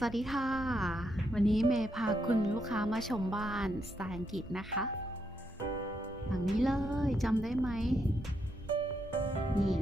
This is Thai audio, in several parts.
สวัสดีค่ะ วันนี้เมย์พาคุณลูกค้ามาชมบ้านสไตล์อังกฤษนะคะ หลังนี้เลยจำได้ไหมนี่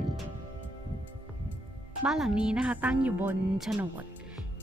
บ้านหลังนี้นะคะ ตั้งอยู่บนโฉนด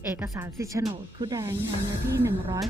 เอกสารสิทธิโฉนดคู่แดงนเนื้อที่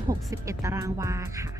161 ตารางวาค่ะ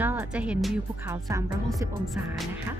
ก็จะเห็นวิวภูเขา 360 องศานะคะ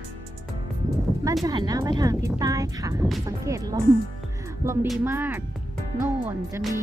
บ้านจะหันหน้าไปทางทิศใต้ค่ะ สังเกตลม ลมดีมาก โน่นจะมี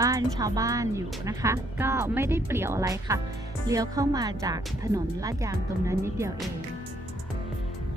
บ้านชาวบ้านอยู่นะคะ ก็ไม่ได้เปลี่ยวอะไรค่ะ เลี้ยวเข้ามาจากถนนลาดยางตรงนั้นนิดเดียวเอง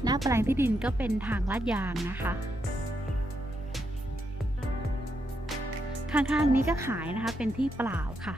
หน้าแปลงที่ดินก็เป็นทางลาดยางนะคะ ข้างๆนี้ก็ขายนะคะเป็นที่เปล่าค่ะ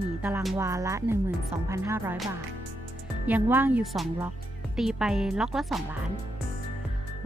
นี่ตารางวาละ 12,500 บาท ยังว่างอยู่ 2 ล็อก ตีไปล็อกละ 2 ล้าน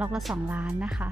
ล็อกละ 2 ล้านนะคะ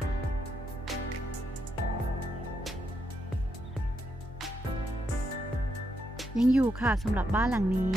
ยังอยู่ค่ะสำหรับบ้านหลังนี้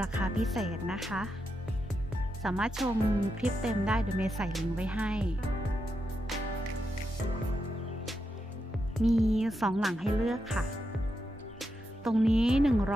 ราคาพิเศษนะคะ สามารถชมคลิปเต็มได้เดี๋ยวเมย์ใส่ลิงก์ไว้ให้ มี2หลังให้เลือกค่ะ ตรงนี้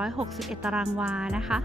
161 ตารางวานะคะ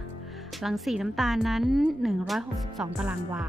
หลังสีน้ำตาลนั้น 162 ตารางวา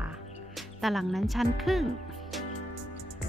แต่หลังนั้นชั้นครึ่ง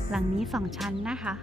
หลังนี้ 2 ชั้นนะคะ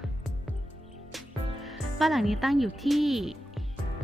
บ้านหลังนี้ตั้งอยู่ที่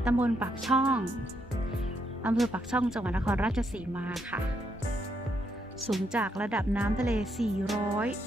ตำบลปากช่องอำเภอปากช่องจังหวัดนครราชสีมาค่ะ สูงจากระดับน้ำทะเล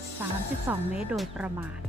432 เมตรโดยประมาณ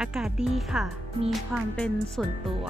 อากาศดีค่ะ มีความเป็นส่วนตัว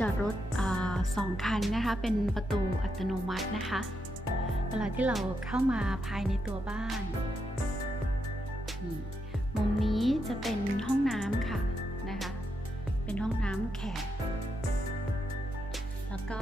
จอดรถอสองคันนะคะ เป็นประตูอัตโนมัตินะคะ เวลาที่เราเข้ามาภายในตัวบ้านนี่ มุมนี้จะเป็นห้องน้ำค่ะนะคะ เป็นห้องน้ำแขก แล้วก็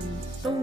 มีตู้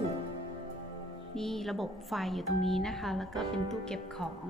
นี่ระบบไฟอยู่ตรงนี้นะคะ แล้วก็เป็นตู้เก็บของ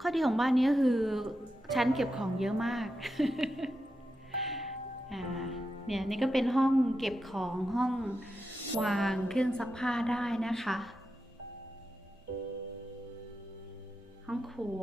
ข้อดีของบ้านนี้ก็คือชั้นเก็บของเยอะมากอ่าเนี่ยนี่ก็เป็นห้องเก็บของห้องวางเครื่องซักผ้าได้นะคะ ห้องครัว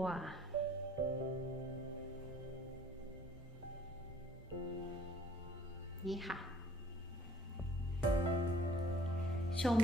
นี่ค่ะ ชม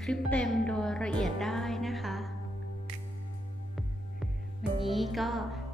คลิปเต็มโดยละเอียดได้นะคะ วันนี้ก็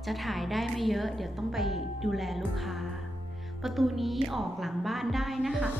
จะถ่ายได้ไม่เยอะ เดี๋ยวต้องไปดูแลลูกค้า ประตูนี้ออกหลังบ้านได้นะคะ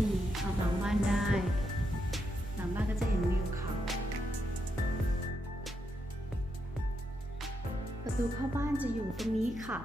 นี่ออกหลังบ้านได้ หลังบ้านก็จะเห็นวิวเขา ประตูเข้าบ้านจะอยู่ตรงนี้ค่ะ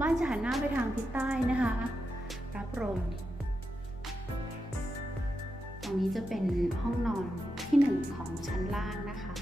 บ้านจะหันหน้าไปทางทิศใต้นะคะ รับลมตรงนี้จะเป็นห้องนอนที่หนึ่งของชั้นล่างนะคะ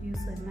วิวสวยไหม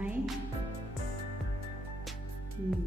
อืม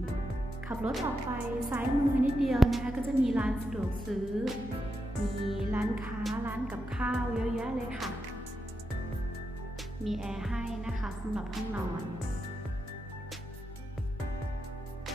ขับรถออกไปซ้ายมือนิดเดียวนะคะ ก็จะมีร้านสะดวกซื้อ มีร้านค้าร้านกับข้าวเยอะแยะเลยค่ะ มีแอร์ให้นะคะสำหรับห้องนอน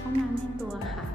ห้องน้ำในตัวค่ะ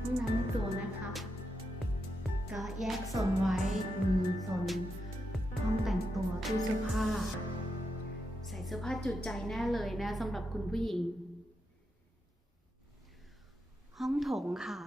ห้องน้ำในตัวนะคะ ก็แยกโซนไว้มีโซนห้องแต่งตัวตู้เสื้อผ้า ใส่เสื้อผ้าจุดใจแน่เลยนะสำหรับคุณผู้หญิง ห้องโถงค่ะ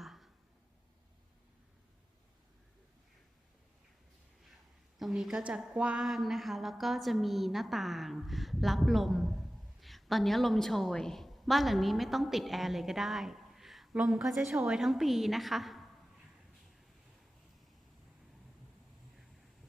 ต รงนี้ก็จะกว้างนะคะ แล้วก็จะมีหน้าต่างรับลม ตอนนี้ลมโชย บ้านหลังนี้ไม่ต้องติดแอร์เลยก็ได้ ลมก็จะโชยทั้งปีนะคะ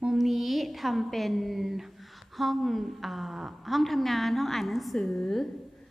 มุมนี้ทำเป็นห้องอห้องทำงานห้องอ่านหนังสือ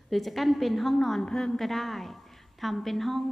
หรือจะกั้นเป็นห้องนอนเพิ่มก็ได้ทำเป็นห้อง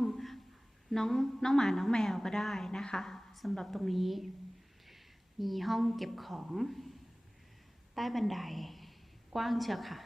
น้องน้องหมาน้องแมวก็ได้นะคะสำหรับตรงนี้ มีห้องเก็บของใต้บันไดกว้างเชียวค่ะ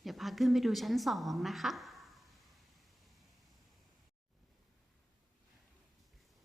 เดี๋ยวพาขึ้นไปดูชั้นสองนะคะ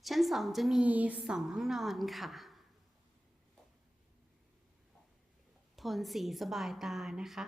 ชั้นสองจะมีสองห้องนอนค่ะ โทนสีสบายตานะคะ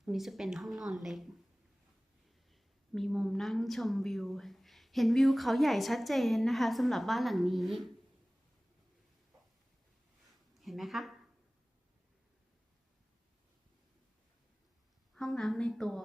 ตรงนี้จะเป็นห้องนอนเล็ก มีมุมนั่งชมวิว เห็นวิวเขาใหญ่ชัดเจนนะคะสำหรับบ้านหลังนี้ เห็นไหมคะ ห้องน้ำในตัว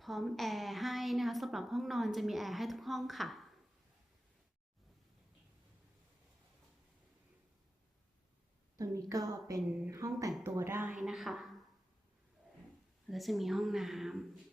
พร้อมแอร์ให้นะคะสำหรับห้องนอนจะมีแอร์ให้ทุกห้องค่ะตรงนี้ก็เป็นห้องแต่งตัวได้นะคะ แล้วจะมีห้องน้ำ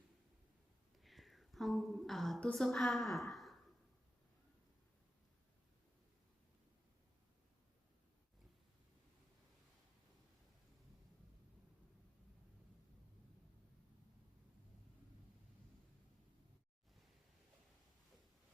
ห้องอตู้เสื้อผ้า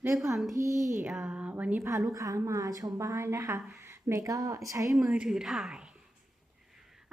ด้วยความที่วันนี้พาลูกค้ามาชมบ้านนะคะ เมย์ก็ใช้มือถือถ่าย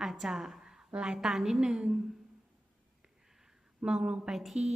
อาจจะลายตานิดนึง มองลงไปที่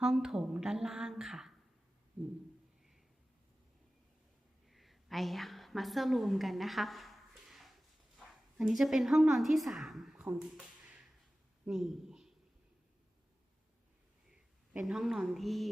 ห้องโถงด้านล่างค่ะ ไปมาสเตอร์รูมกันนะคะ อันนี้จะเป็นห้องนอนที่สามของนี่ เป็นห้องนอนที่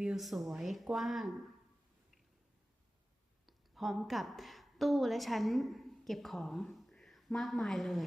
วิวสวยกว้าง พร้อมกับตู้และชั้นเก็บของมากมายเลย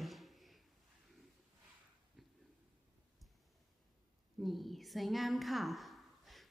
นี่สวยงามค่ะ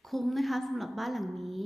คุ้มนะคะสำหรับบ้านหลังนี้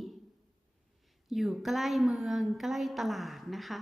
อยู่ใกล้เมืองใกล้ตลาดนะคะ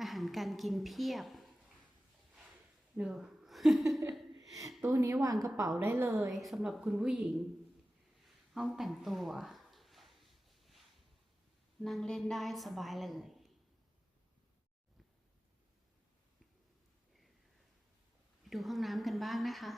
อาหารการกินเพียบดูตู้นี้วางกระเป๋าได้เลยสำหรับคุณผู้หญิง ห้องแต่งตัว นั่งเล่นได้สบายเลยไปดูห้องน้ำกันบ้างนะคะ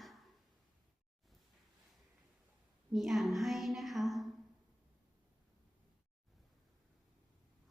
มีอ่างให้นะคะ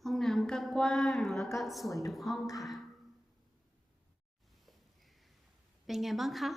ห้องน้ำก็กว้างแล้วก็สวยทุกห้องค่ะ เป็นไงบ้างคะ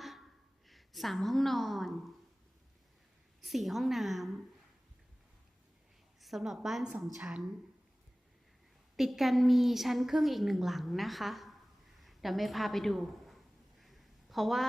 สามห้องนอนสี่ห้องน้ำสำหรับบ้านสองชั้น ติดกันมีชั้นครึ่งอีกหนึ่งหลังนะคะ เดี๋ยวเมย์พาไปดู เพราะว่า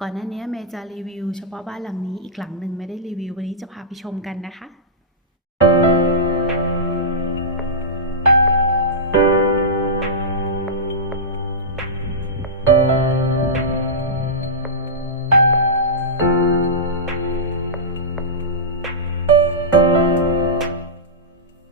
ก่อนหน้านี้เมย์จะรีวิว เฉพาะบ้านหลังนี้อีกหลังหนึ่งไม่ได้รีวิว วันนี้จะพาไปชมกันนะคะ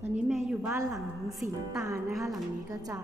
ตอนนี้แม่อยู่บ้านหลังสีน้ำตาลนะคะ หลังนี้ก็จะ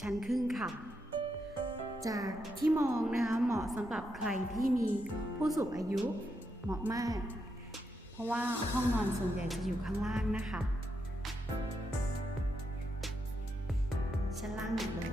ชั้นครึ่งค่ะ จากที่มองนะคะเหมาะสำหรับใครที่มีผู้สูงอายุเหมาะมาก เพราะว่าห้องนอนส่วนใหญ่จะอยู่ข้างล่างนะคะชั้นล่างหมดเลย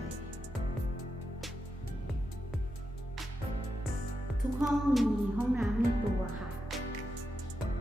ทุกห้องมีห้องน้ำในตัวค่ะ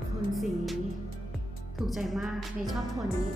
โทนสี ถูกใจมากเมย์ชอบโทนนี้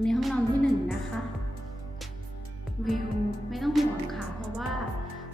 รงนี้ห้องนอนที่หนึ่งนะคะวิวไม่ต้องห่วงค่ะ เพราะว่า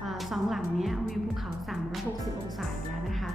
อสองหลังนี้วิวภูเขา 360 องศาแล้วนะคะ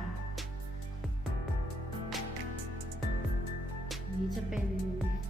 นี้จะเป็น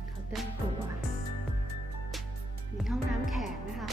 เคาน์เตอร์ครัวมีห้องน้ำแขกนะคะ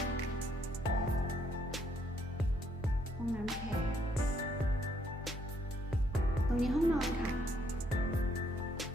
ห้องน้ำแขก ตรงนี้ห้องนอนค่ะ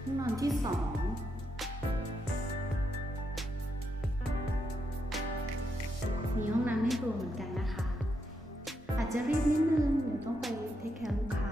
ห้องนอนที่สอง จะรีบนิดนึงเดี๋ยวต้องไปเทคแคร์ลูกค้า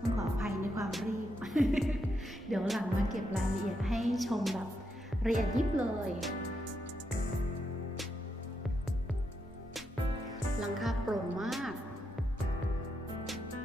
ต้องขออภัยในความรีบ เดี๋ยวหลังมาเก็บรายละเอียดให้ชมแบบละเอียดยิบเลย หลังคาโปร่งมาก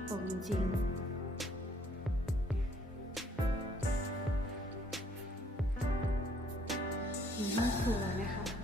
โปร่งจริงๆมีห้องครัวนะคะ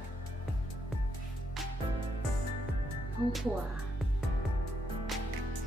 ห้องครัว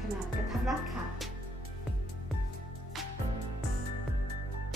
ขนาดกระทัดรัดค่ะ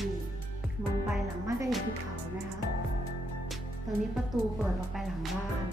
นี่มองไปหลังบ้านก็เห็นภูเขานะคะ ตรงนี้ประตูเปิดออกไปหลังบ้าน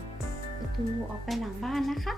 ประตูออกไปหลังบ้านนะคะ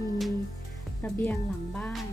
มีระเบียงหลังบ้าน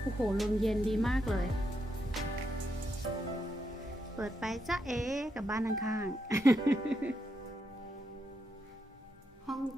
โอ้โห ลมเย็นดีมากเลย เปิดไปจ้าเอ๋กับบ้านข้างๆ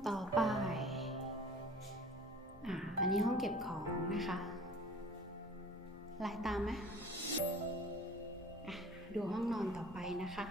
ต่อไปอ่าอันนี้ห้องเก็บของนะคะลายตามไหมอะดูห้องนอนต่อไปนะคะ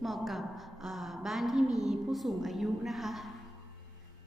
เหมาะกับบ้านที่มีผู้สูงอายุนะคะ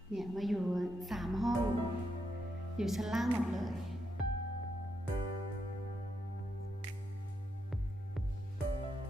เนี่ยมาอยู่สามห้อง อยู่ชั้นล่างหมดเลย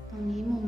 ตรงนี้มุม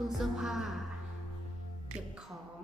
ตู้เสื้อผ้า เก็บของ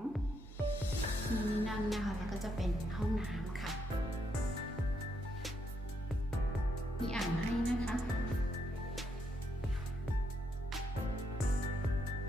มีนี่นั่นนะคะแล้วก็จะเป็นห้องน้ำค่ะ มีอ่างให้นะคะ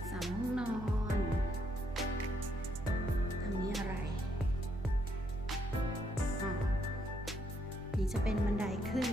สามห้องนอนทางนี้อะไรอะนี่จะเป็นบันไดขึ้น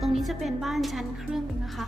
ตรงนี้จะเป็นบ้านชั้นครึ่งนะคะ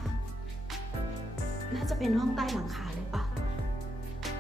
น่าจะเป็นห้องใต้หลังคาเลยปะ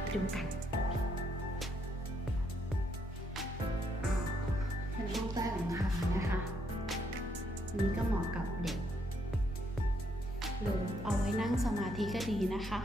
ไปดูกันเป็นห้องใต้หลังคานะคะนนี้ก็เหมาะกับเด็กหรือเอาไว้นั่งสมาธิก็ดีนะคะ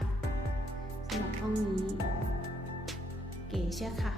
สำหรับห้องนี้ เก๋เชียค่ะ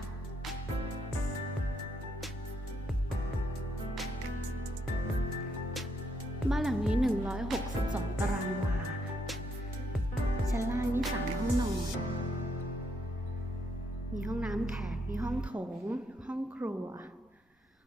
มีห้องโถง ห้องครัว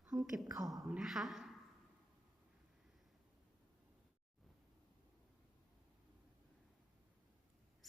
ห้องเก็บของนะคะ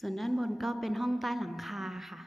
ส่วนด้านบนก็เป็นห้องใต้หลังคาค่ะ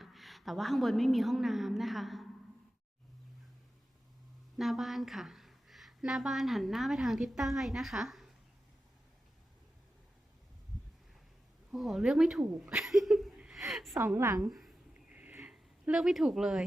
แต่ว่าข้างบนไม่มีห้องน้ำนะคะ หน้าบ้านค่ะ หน้าบ้านหันหน้าไปทางทิศใต้นะคะโอ้โห เลือกไม่ถูก สองหลัง เลือกไม่ถูกเลย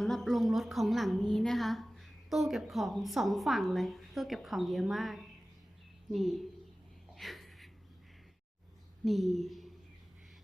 ำหรับลงรถของหลังนี้นะคะ ตู้เก็บของสองฝั่งเลย ตู้เก็บของเยอะมาก นี่ นี่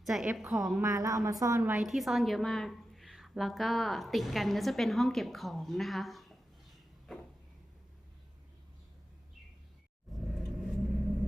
จะเอฟของมาแล้วเอามาซ่อนไว้ที่ซ่อนเยอะมาก แล้วก็ติดกันก็จะเป็นห้องเก็บของนะคะ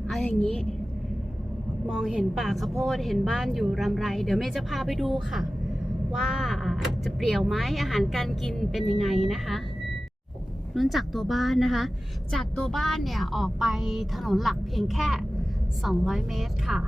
เอาอย่างนี้ มองเห็นป่าข้าวโพดเห็นบ้านอยู่รำไร เดี๋ยวเมย์จะพาไปดูค่ะ ว่าอ่าจะเปลี่ยวไหมอาหารการกินเป็นยังไงนะคะเนื่องจากตัวบ้านนะคะ จากตัวบ้านเนี่ยออกไปถนนหลักเพียงแค่ 200 เมตรค่ะ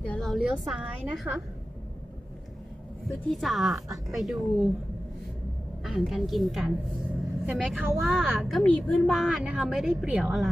เดี๋ยวเราเลี้ยวซ้ายนะคะเพื่อที่จะไปดูอาหารการกินกันเห็นไหมคะว่าก็มีเพื่อนบ้านนะคะ ไม่ได้เปรี่ยวอะไร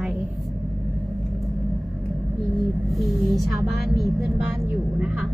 มีมีชาวบ้านมีเพื่อนบ้านอยู่นะคะ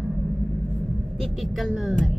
ติดติดๆกันเลย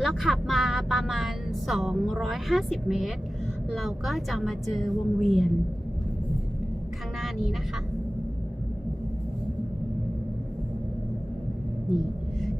แล้วขับมาประมาณ 250 เมตร เราก็จะมาเจอวงเวียน ข้างหน้านี้นะคะ นี่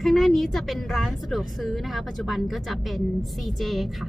ข้างหน้านี้จะเป็นร้านสะดวกซื้อนะคะ ปัจจุบันก็จะเป็น CJ ค่ะ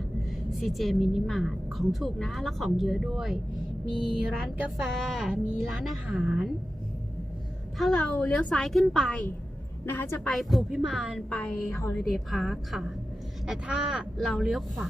CJ Mini Mart ของถูกนะ และของเยอะด้วย มีร้านกาแฟ มีร้านอาหาร ถ้าเราเลี้ยวซ้ายขึ้นไป นะคะ จะไปปูพิมานไป Holiday Park ค่ะ แต่ถ้าเราเลี้ยวขวา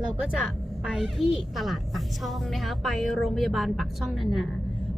เราก็จะไปที่ตลาดปากช่องนะคะ ไปโรงพยาบาลปากช่องนานา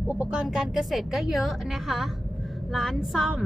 อุปกรณ์การเกษตรก็เยอะนะคะ ร้านซ่อม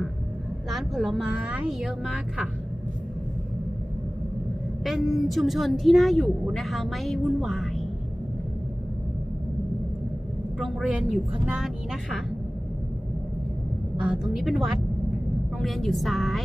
ร้านผลไม้เยอะมากค่ะ เป็นชุมชนที่น่าอยู่นะคะ ไม่วุ่นวาย โรงเรียนอยู่ข้างหน้านี้นะคะตรงนี้เป็นวัด โรงเรียนอยู่ซ้าย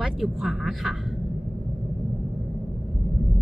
วัดอยู่ขวาค่ะ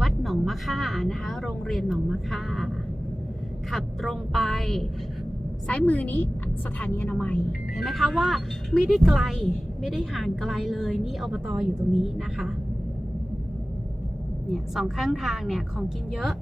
วัดหนองมะค่านะคะ โรงเรียนหนองมะค่า ขับตรงไป ซ้ายมือนี้สถานีอนามัย เห็นไหมคะว่าไม่ได้ไกล ไม่ได้ห่างไกลเลย นี่อบตอยู่ตรงนี้นะคะ เนี่ยสองข้างทางเนี่ยของกินเยอะ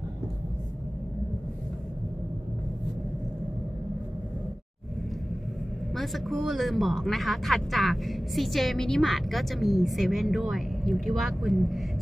เมื่อสักครู่ลืมบอกนะคะ ถัดจาก CJ Mini Mart ก็จะมีเซเว่นด้วย อยู่ที่ว่าคุณ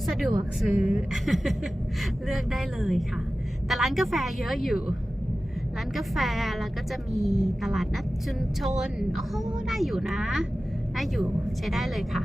สะดวกซื้อ เลือกได้เลยค่ะ แต่ร้านกาแฟเยอะอยู่ ร้านกาแฟแล้วก็จะมีตลาดนัดชุมชน โอ้โหได้อยู่นะ ได้อยู่ใช้ได้เลยค่ะ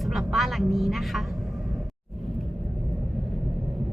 สำหรับบ้านหลังนี้นะคะ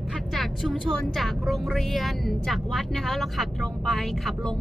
ถัดจากชุมชนจากโรงเรียนจากวัดนะคะ เราขับตรงไปขับลง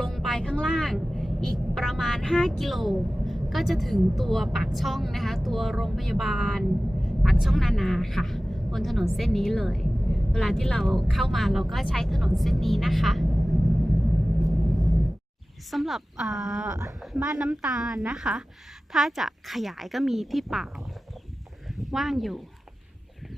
ลงไปข้างล่าง อีกประมาณ 5 กิโล ก็จะถึงตัวปากช่องนะคะ ตัวโรงพยาบาล ปากช่องนานาค่ะ บนถนนเส้นนี้เลย เวลาที่เราเข้ามาเราก็ใช้ถนนเส้นนี้นะคะสำหรับบ้านน้ำตาลนะคะ ถ้าจะขยายก็มีที่เปล่า ว่างอยู่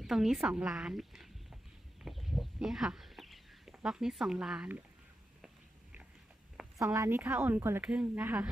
ตรงนี้สองล้าน นี่ค่ะ ล็อกนี้สองล้าน สองล้านนี้ค่าโอนคนละครึ่งนะคะ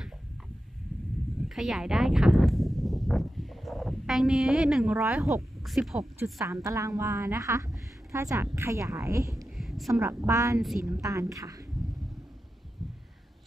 ขยายได้ค่ะ แปลงนี้หนึ่งร้อยหกสิบหกจุดสามตารางวานะคะ ถ้าจะขยายสำหรับบ้านสีน้ำตาลค่ะ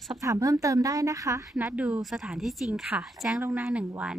สอบถามเพิ่มเติมได้นะคะ นัดดูสถานที่จริงค่ะ แจ้งล่วงหน้า 1 วัน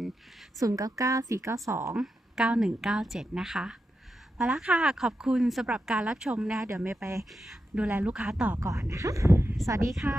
099 492 9197 นะคะ มาแล้วค่ะ ขอบคุณสำหรับการรับชมนะคะเดี๋ยวเมย์ไปดูแลลูกค้าต่อก่อนนะคะ สวัสดีค่ะ